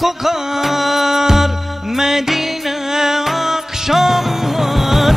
kokar Medine akşamlar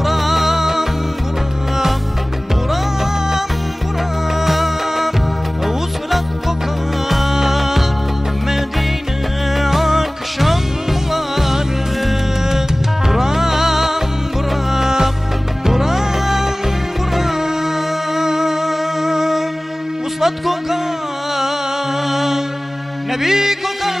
Nebi kokar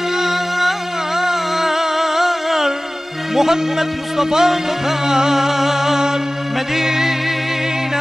Mustafa kokar Medine